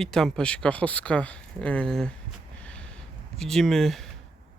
Witam, Paśka Choska. Yy, widzimy,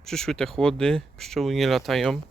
przyszły te chłody, pszczoły nie latają.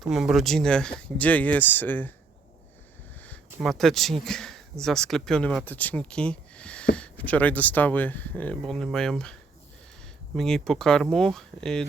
Tu mam rodzinę, gdzie jest yy, matecznik, zasklepione mateczniki. Wczoraj dostały, yy, bo one mają mniej pokarmu,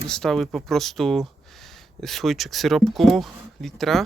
dostały po prostu słoiczek syropku, litra.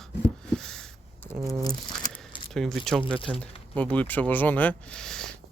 Tu im wyciągnę ten, bo były przełożone.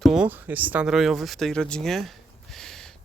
Tu jest stan rojowy w tej rodzinie.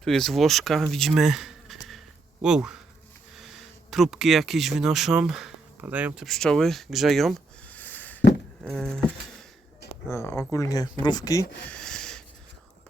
Tu jest Włoszka. Widzimy. Wow. Trupki jakieś wynoszą. Padają te pszczoły, grzeją. E, a, ogólnie mrówki.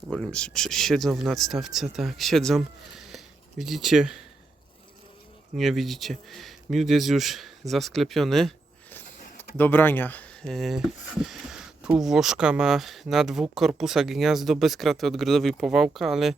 Powoli siedzą w nadstawce. Tak, siedzą. Widzicie? Nie widzicie. Miód jest już zasklepiony. Do brania. Tu Włoszka ma na dwóch korpusach gniazdo bez kraty odgrodowej powałka, ale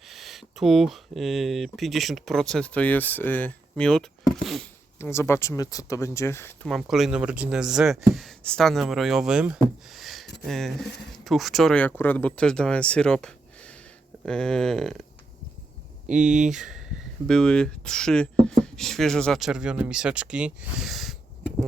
tu y, 50% to jest y, miód. Zobaczymy co to będzie. Tu mam kolejną rodzinę ze stanem rojowym. Y, tu wczoraj akurat, bo też dałem syrop. Y, I były trzy świeżo zaczerwione miseczki. Y,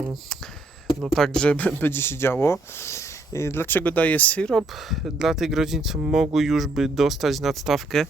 No także będzie się działo. Y, Dlaczego daję syrop? Dla tych rodzin, co mogły już by dostać nadstawkę.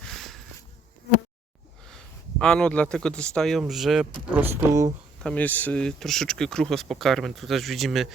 Ano dlatego dostają, że po prostu tam jest y, troszeczkę krucho z pokarmem. Tu też widzimy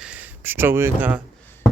pszczoły na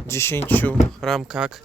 10 ramkach.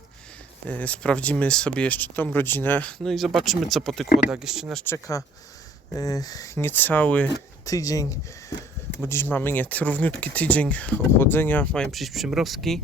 Y, Sprawdzimy sobie jeszcze tą rodzinę. No i zobaczymy co po tych kłodach. Jeszcze nas czeka niecały tydzień, bo dziś mamy nie, równiutki tydzień ochłodzenia. Mają przyjść przymrozki.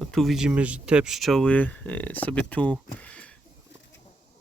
No tu widzimy, że te pszczoły e, sobie tu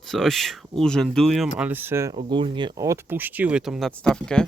coś urzędują, ale se ogólnie odpuściły tą nadstawkę.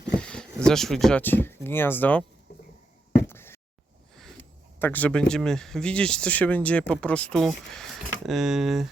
Zeszły grzać gniazdo. Także będziemy widzieć, co się będzie po prostu yy,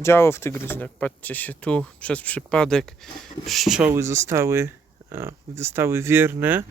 działo w tych godzinach. Patrzcie się tu przez przypadek pszczoły zostały, a, zostały wierne.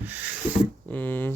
Yy,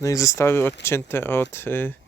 no i zostały odcięte od yy,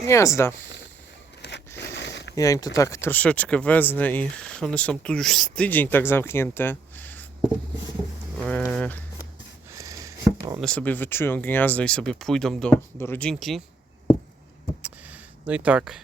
gniazda. Ja im to tak troszeczkę wezmę i one są tu już z tydzień tak zamknięte. Eee, one sobie wyczują gniazdo i sobie pójdą do, do rodzinki. No i tak.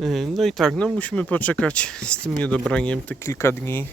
Eee, No i tak, no musimy poczekać z tym niedobraniem te kilka dni.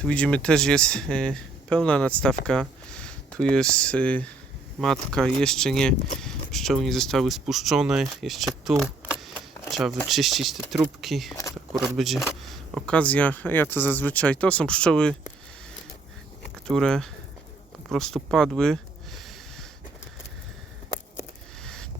Tu widzimy też jest e, pełna nadstawka. Tu jest e, matka, jeszcze nie pszczoły zostały spuszczone. Jeszcze tu trzeba wyczyścić te trupki. To akurat będzie okazja. A ja to zazwyczaj to są pszczoły, które po prostu padły.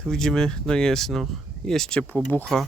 Tu widzimy, no jest, no jest ciepło, bucha.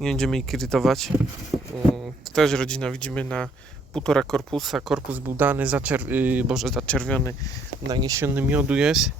Nie będziemy ich irytować. Mm, To też rodzina widzimy na półtora korpusa. Korpus był dany, zaczer- yy, boże, zaczerwiony, naniesiony miodu jest.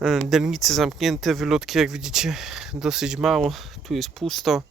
E, Delnice zamknięte, wylotki jak widzicie dosyć mało. Tu jest pusto.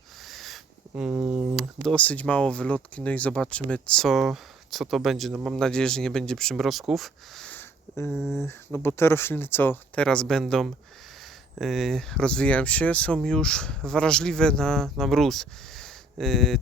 Mm, Dosyć mało wylotki, no i zobaczymy co, co to będzie. No mam nadzieję, że nie będzie przymrozków. Yy, No bo te rośliny co teraz będą yy, rozwijają się, są już wrażliwe na, na mróz.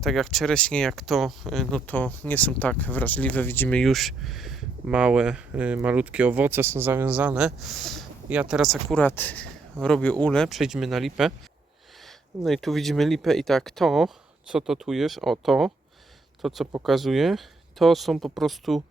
Tak jak czereśnie, jak to, no to nie są tak wrażliwe. Widzimy już małe, malutkie owoce są zawiązane. Ja teraz akurat robię ule, przejdźmy na lipę. No i tu widzimy lipę i tak to, co to tu jest, o to, to co pokazuję, to są po prostu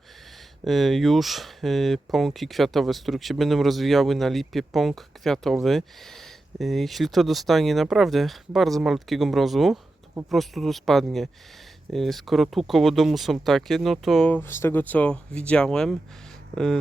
y, już y, pąki kwiatowe, z których się będą rozwijały na lipie pąk kwiatowy. Y, Jeśli to dostanie naprawdę bardzo malutkiego mrozu, to po prostu tu spadnie. Skoro tu koło domu są takie, no to z tego co widziałem,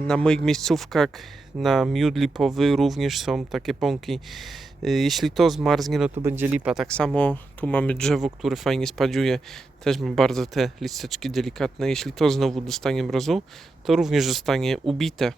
na moich miejscówkach na miód lipowy również są takie pąki. Y, Jeśli to zmarznie, no to będzie lipa. Tak samo tu mamy drzewo, które fajnie spadziuje. Też ma bardzo te listeczki delikatne. Jeśli to znowu dostanie mrozu, to również zostanie ubite.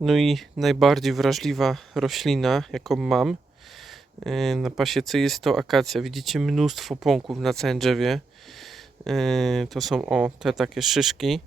No i najbardziej wrażliwa roślina, jaką mam y, na pasiece jest to akacja. Widzicie mnóstwo pąków na całym drzewie. Y, To są o te takie szyszki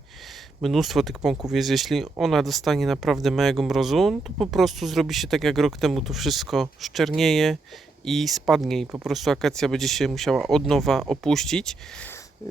mnóstwo tych pąków jest. Jeśli ona dostanie naprawdę małego mrozu, no to po prostu zrobi się tak jak rok temu, to wszystko szczernieje i spadnie i po prostu akacja będzie się musiała od nowa opuścić.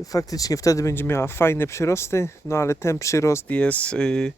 Faktycznie wtedy będzie miała fajne przyrosty, no ale ten przyrost jest y,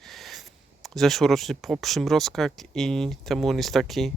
zeszłoroczny po przymrozkach i temu on jest taki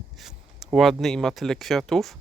ładny i ma tyle kwiatów.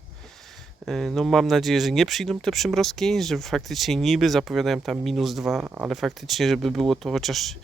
Y, No mam nadzieję, że nie przyjdą te przymrozki, że faktycznie niby zapowiadają tam minus 2, ale faktycznie, żeby było to chociaż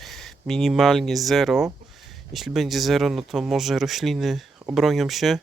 minimalnie 0. Jeśli będzie 0, no to może rośliny obronią się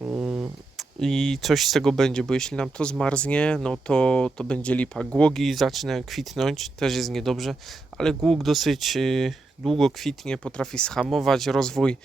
mm, i coś z tego będzie, bo jeśli nam to zmarznie, no to, to będzie lipa. Głogi zaczynają kwitnąć, też jest niedobrze, ale głóg dosyć y, długo kwitnie, potrafi schamować rozwój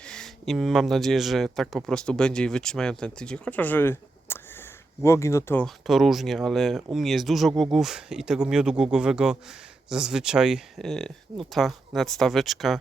i mam nadzieję, że tak po prostu będzie i wytrzymają ten tydzień. Chociaż y, głogi, no to, to różnie, ale u mnie jest dużo głogów i tego miodu głogowego zazwyczaj y, no ta nadstaweczka,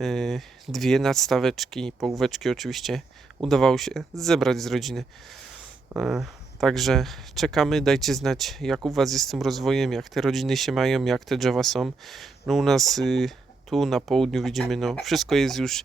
y, dwie nadstaweczki, połóweczki oczywiście udawało się zebrać z rodziny. E, Także czekamy, dajcie znać jak u Was jest z tym rozwojem, jak te rodziny się mają, jak te drzewa są. No u nas y, tu na południu widzimy, no wszystko jest już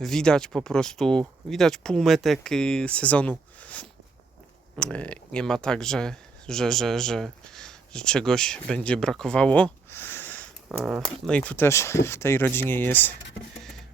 widać po prostu, widać półmetek sezonu. Y, Nie ma tak, że, że, że, że, że czegoś będzie brakowało. E, No i tu też w tej rodzinie jest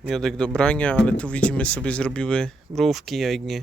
miodek do brania, ale tu widzimy sobie zrobiły mrówki, ja ich nie,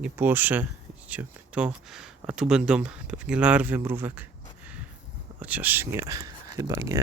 nie płoszę. Widzicie, to, a tu będą pewnie larwy mrówek. Chociaż nie, chyba nie.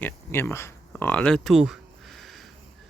Nie, nie ma. O, ale tu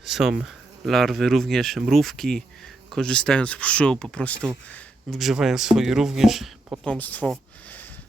są larwy również mrówki. Korzystając z pszczół po prostu wygrzewają swoje również potomstwo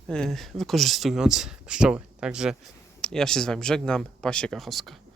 e, wykorzystując pszczoły. Także ja się z Wami żegnam. Pasie Kachowska.